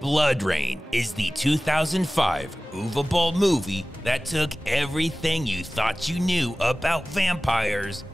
BloodRayne is the 2005 Uwe Boll movie that took everything you thought you knew about vampires,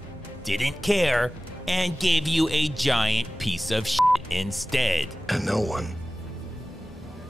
didn't care, and gave you a giant piece of shit instead. And no one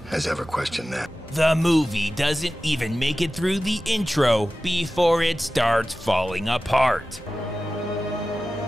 has ever questioned that. The movie doesn't even make it through the intro before it starts falling apart.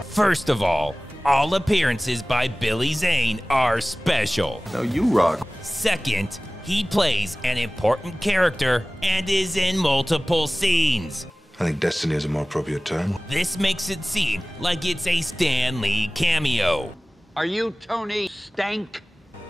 First of all, all appearances by Billy Zane are special. No, you rock. Second, he plays an important character and is in multiple scenes. I think destiny is a more appropriate term. This makes it seem like it's a Stan Lee cameo. Are you Tony Stank?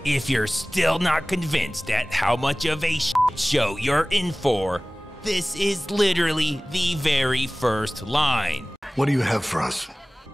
If you're still not convinced at how much of a shit show you're in for, this is literally the very first line. What do you have for us?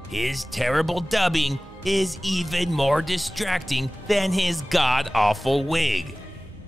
His terrible dubbing is even more distracting than his god awful wig.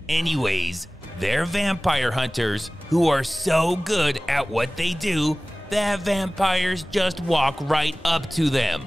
Anyways, they're vampire hunters who are so good at what they do that vampires just walk right up to them.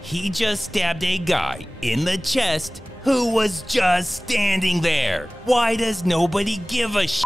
He just stabbed a guy in the chest who was just standing there. Why does nobody give a shit?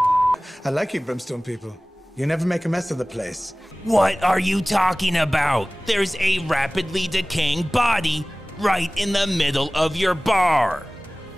I like you, Brimstone people. You never make a mess of the place. What are you talking about? There's a rapidly decaying body right in the middle of your bar.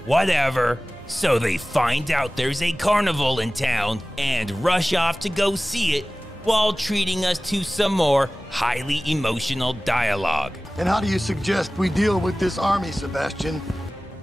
Whatever. So they find out there's a carnival in town and rush off to go see it while treating us to some more highly emotional dialogue. And how do you suggest we deal with this army, Sebastian?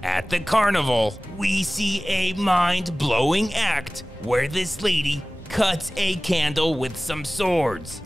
At the carnival, we see a mind blowing act where this lady cuts a candle with some swords.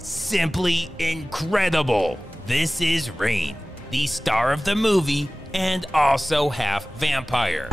Simply incredible. This is Rayne, the star of the movie and also half vampire.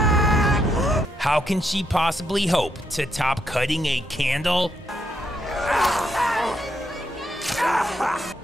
How can she possibly hope to top cutting a candle?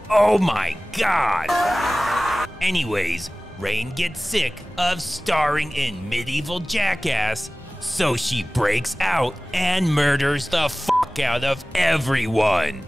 Oh my god! Anyways, Rayne gets sick of starring in medieval jackass, so she breaks out and murders the fuck out of everyone.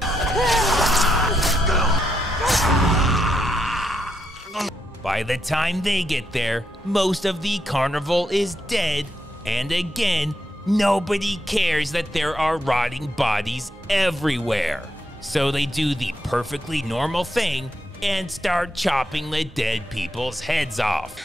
By the time they get there, most of the carnival is dead, and again, nobody cares that there are rotting bodies everywhere. So they do the perfectly normal thing and start chopping the dead people's heads off.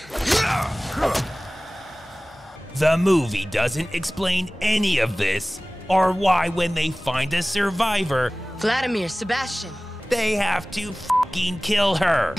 The movie doesn't explain any of this, or why, when they find a survivor, Vladimir, Sebastian. they have to fucking kill her.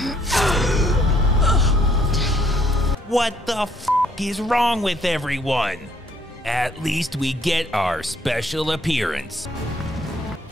What the fuck is wrong with everyone? At least we get our special appearance.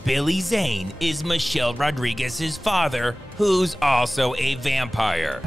Billy Zane is Michelle Rodriguez's father, who's also a vampire.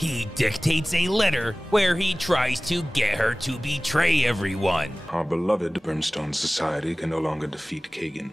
He dictates a letter where he tries to get her to betray everyone. Our beloved Brimstone Society can no longer defeat Kagan.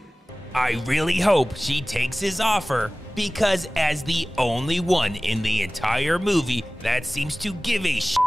I really hope she takes his offer because, as the only one in the entire movie that seems to give a shit,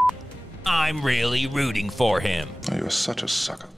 I'm really rooting for him. Oh, you're such a sucker.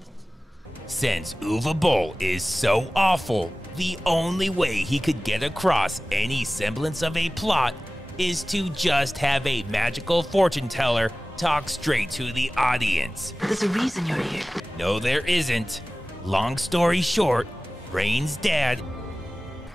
Since Uwe Boll is so awful, the only way he could get across any semblance of a plot is to just have a magical fortune teller talk straight to the audience. There's a reason you're here. No, there isn't. Long story short, Rayne's dad,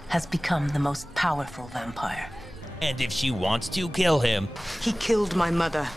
Has become the most powerful vampire. and if she wants to kill him, He killed my mother.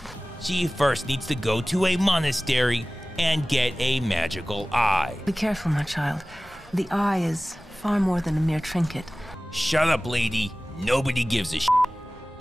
she first needs to go to a monastery and get a magical eye. Be careful, my child. The eye is far more than a mere trinket. Shut up, lady. Nobody gives a shit.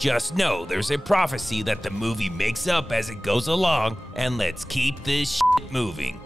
Just know there's a prophecy that the movie makes up as it goes along, and let's keep this shit moving.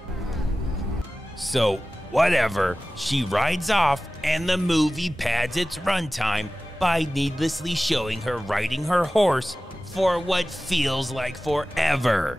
So, whatever, she rides off, and the movie pads its runtime by needlessly showing her riding her horse for what feels like forever.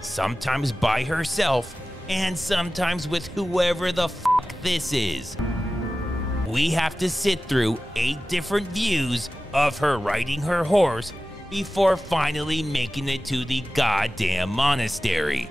Sometimes by herself, and sometimes with whoever the fuck this is. We have to sit through eight different views of her riding her horse before finally making it to the goddamn monastery.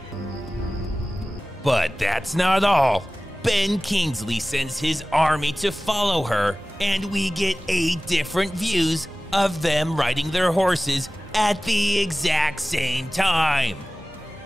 But that's not all. Ben Kingsley sends his army to follow her, and we get eight different views of them riding their horses at the exact same time.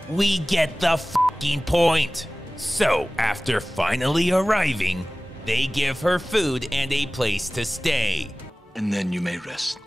We get the fucking point. So, after finally arriving, they give her food and a place to stay. And then you may rest.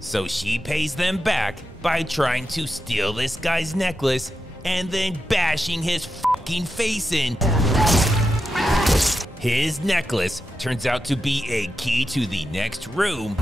So she pays them back by trying to steal this guy's necklace and then bashing his fucking face in. His necklace turns out to be a key to the next room,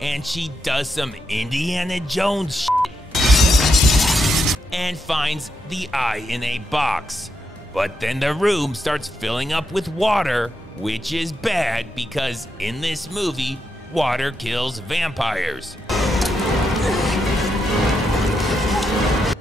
and she does some Indiana Jones shit and finds the eye in a box. But then the room starts filling up with water, which is bad because in this movie, water kills vampires.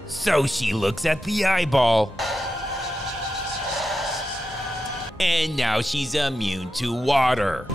So she looks at the eyeball. And now she's immune to water.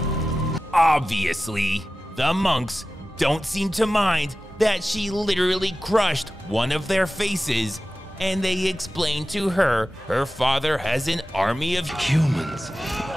Obviously, the monks don't seem to mind that she literally crushed one of their faces, and they explain to her her father has an army of Humans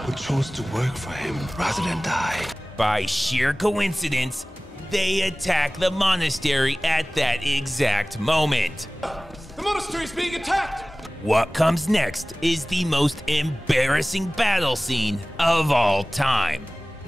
who chose to work for him rather than die. By sheer coincidence, they attack the monastery at that exact moment. The monastery is being attacked! What comes next is the most embarrassing battle scene of all time.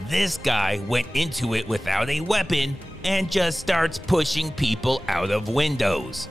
This guy went into it without a weapon and just starts pushing people out of windows.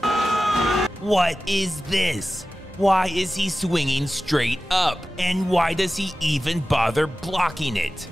What is this? Why is he swinging straight up? And why does he even bother blocking it?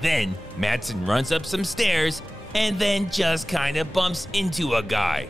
Then Madsen runs up some stairs and then just kind of bumps into a guy.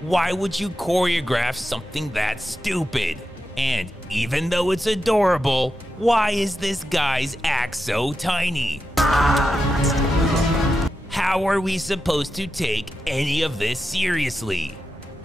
Why would you choreograph something that stupid? And even though it's adorable, why is this guy's act so tiny? How are we supposed to take any of this seriously?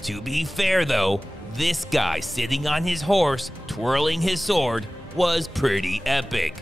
To be fair though, this guy sitting on his horse, twirling his sword, was pretty epic.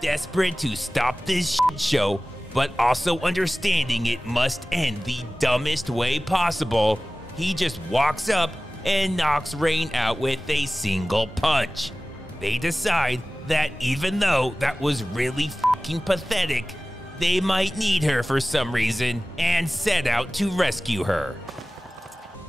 Desperate to stop this show, but also understanding it must end the dumbest way possible, he just walks up and knocks Rayne out with a single punch. They decide that even though that was really fucking pathetic, they might need her for some reason and set out to rescue her.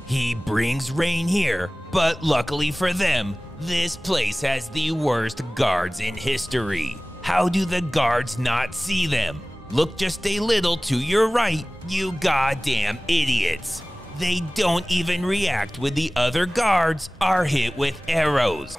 He brings Rayne here, but luckily for them, this place has the worst guards in history. How do the guards not see them? Look just a little to your right, you goddamn idiots. They don't even react when the other guards are hit with arrows.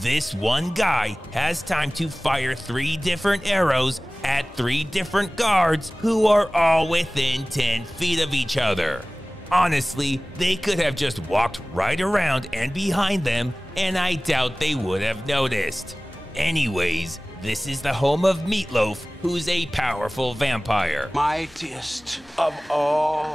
This one guy has time to fire three different arrows at three different guards who are all within 10 feet of each other. Honestly, they could have just walked right around and behind them, and I doubt they would have noticed. Anyways, this is the home of Meatloaf, who's a powerful vampire. Mightiest of all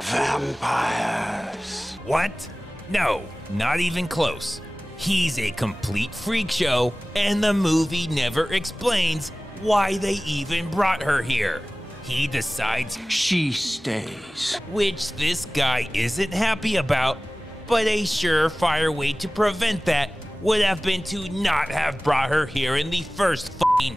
vampires. What? No, not even close. He's a complete freak show, and the movie never explains why they even brought her here. He decides, She stays. which this guy isn't happy about, but a surefire way to prevent that would have been to not have brought her here in the first fucking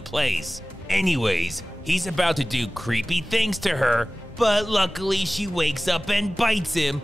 place. Anyways, he's about to do creepy things to her, but luckily she wakes up and bites him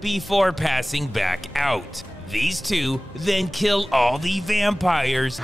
before passing back out. These two then kill all the vampires.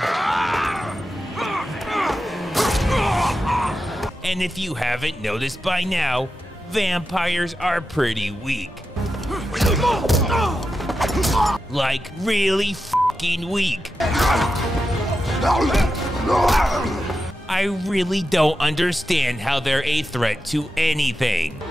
And if you haven't noticed by now, vampires are pretty weak. Like, really fucking weak. I really don't understand how they're a threat to anything.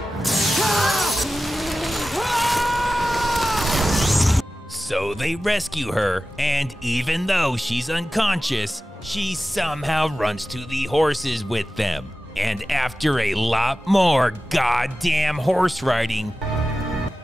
So they rescue her, and even though she's unconscious, she somehow runs to the horses with them. And after a lot more goddamn horse riding,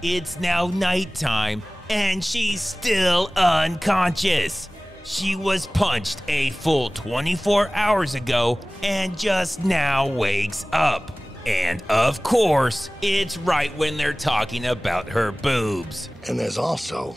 it's now nighttime and she's still unconscious. She was punched a full 24 hours ago and just now wakes up. And of course, it's right when they're talking about her boobs. And there's also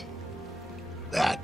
that.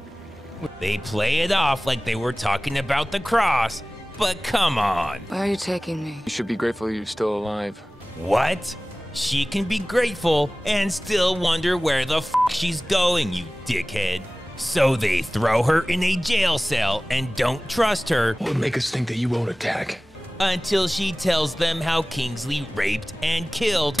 They play it off like they were talking about the cross, but come on. Where are you taking me? You should be grateful you're still alive. What? She can be grateful and still wonder where the f she's going, you dickhead. So they throw her in a jail cell and don't trust her What would make us think that you won't attack? until she tells them how Kingsley raped and killed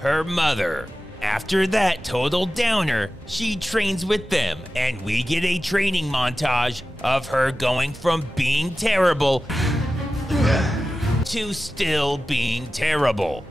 her mother. After that total downer, she trains with them, and we get a training montage of her going from being terrible to still being terrible.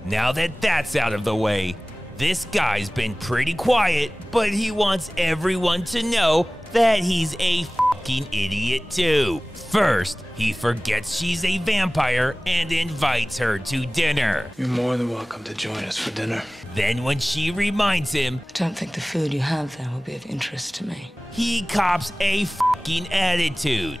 Now that that's out of the way, this guy's been pretty quiet, but he wants everyone to know that he's a fucking idiot too. First, he forgets she's a vampire and invites her to dinner. You're more than welcome to join us for dinner. Then, when she reminds him, I don't think the food you have there will be of interest to me. he cops a fucking attitude.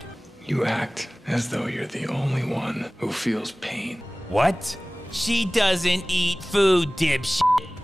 You act as though you're the only one who feels pain. What? She doesn't eat food, dipshit.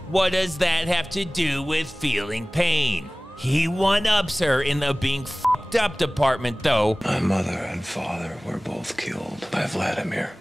What does that have to do with feeling pain? He one ups her in the being fucked up department, though. My mother and father were both killed by Vladimir.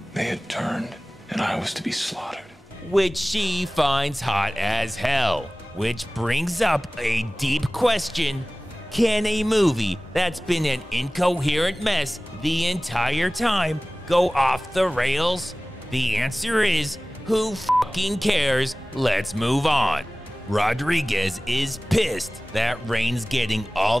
They had turned, and I was to be slaughtered. which she finds hot as hell. Which brings up a deep question Can a movie that's been an incoherent mess the entire time go off the rails? The answer is who fucking cares? Let's move on. Rodriguez is pissed that Rayne's getting all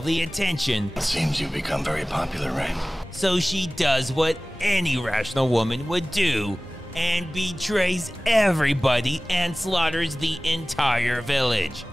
the attention, It seems you've become very popular, Rayne. so she does what any rational woman would do and betrays everybody and slaughters the entire village.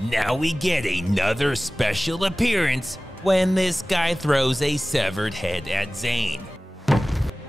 Now we get another special appearance when this guy throws a severed head at Zane.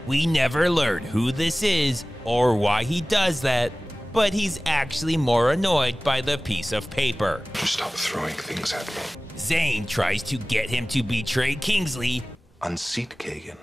We never learn who this is or why he does that, but he's actually more annoyed by the piece of paper. Stop throwing things at me. Zane tries to get him to betray Kingsley, Unseat Kagan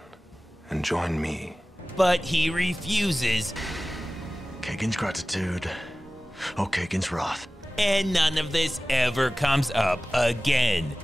and join me. but he refuses, Kagan's gratitude. Oh, Kagan's wrath. and none of this ever comes up again.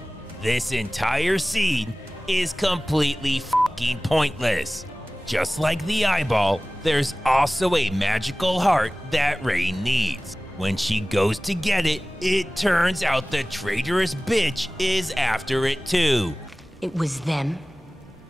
This entire scene is completely fucking pointless. Just like the eyeball, there's also a magical heart that Rayne needs. When she goes to get it, it turns out the traitorous bitch is after it too. It was them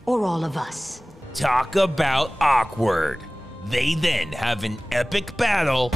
or all of us. Talk about awkward. They then have an epic battle.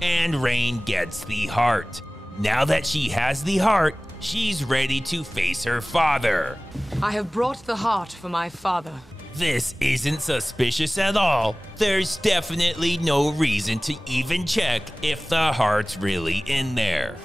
And Rayne gets the heart. Now that she has the heart, she's ready to face her father. I have brought the heart for my father. This isn't suspicious at all. There's definitely no reason to even check if the heart's really in there.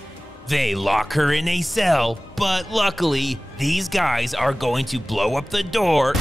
They lock her in a cell, but luckily, these guys are going to blow up the door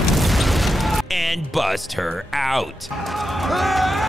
and bust her out.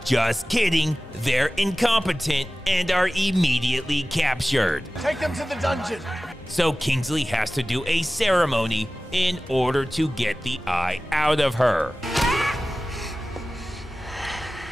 Just kidding, they're incompetent and are immediately captured. Take them to the dungeon. So Kingsley has to do a ceremony in order to get the eye out of her.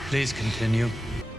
Please continue.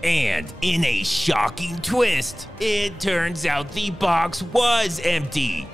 And in a shocking twist, it turns out the box was empty.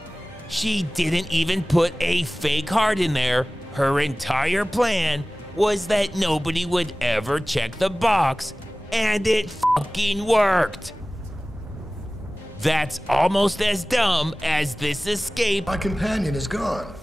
She didn't even put a fake heart in there. Her entire plan was that nobody would ever check the box, and it fucking worked. That's almost as dumb as this escape, My companion is gone.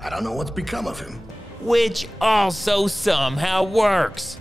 I don't know what's become of him. which also somehow works.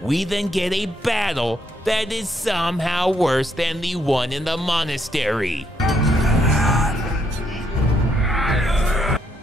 We then get a battle that is somehow worse than the one in the monastery.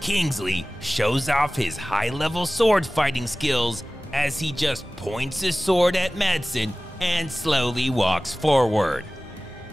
Kingsley shows off his high level sword fighting skills as he just points his sword at Madsen and slowly walks forward.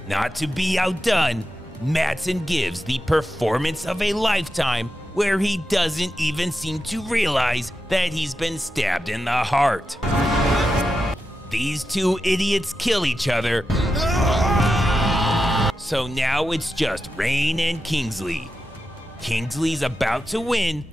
Not to be outdone, Madsen gives the performance of a lifetime where he doesn't even seem to realize that he's been stabbed in the heart. These two idiots kill each other. So now it's just Rayne and Kingsley. Kingsley's about to win,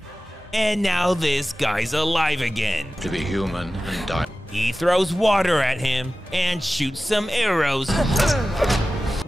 and now this guy's alive again. To be human and die. He throws water at him and shoots some arrows,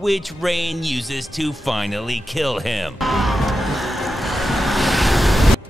which Rayne uses to finally kill him.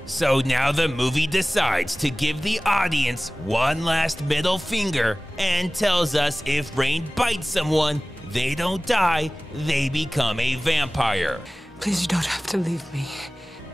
So now the movie decides to give the audience one last middle finger and tells us if Rayne bites someone, they don't die, they become a vampire. Please, you don't have to leave me.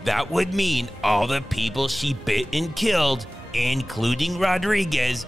That would mean all the people she bit and killed, including Rodriguez,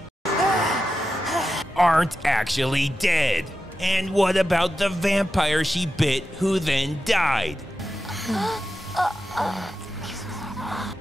aren't actually dead. And what about the vampire she bit who then died?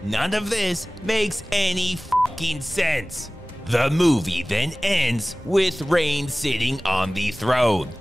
None of this makes any fucking sense. The movie then ends with Rayne sitting on the throne.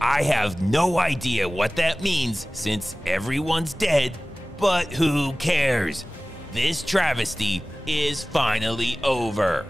I have no idea what that means since everyone's dead, but who cares? This travesty is finally over.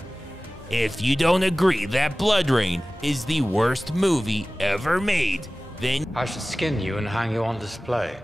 If you don't agree that BloodRayne is the worst movie ever made, then I should skin you and hang you on display.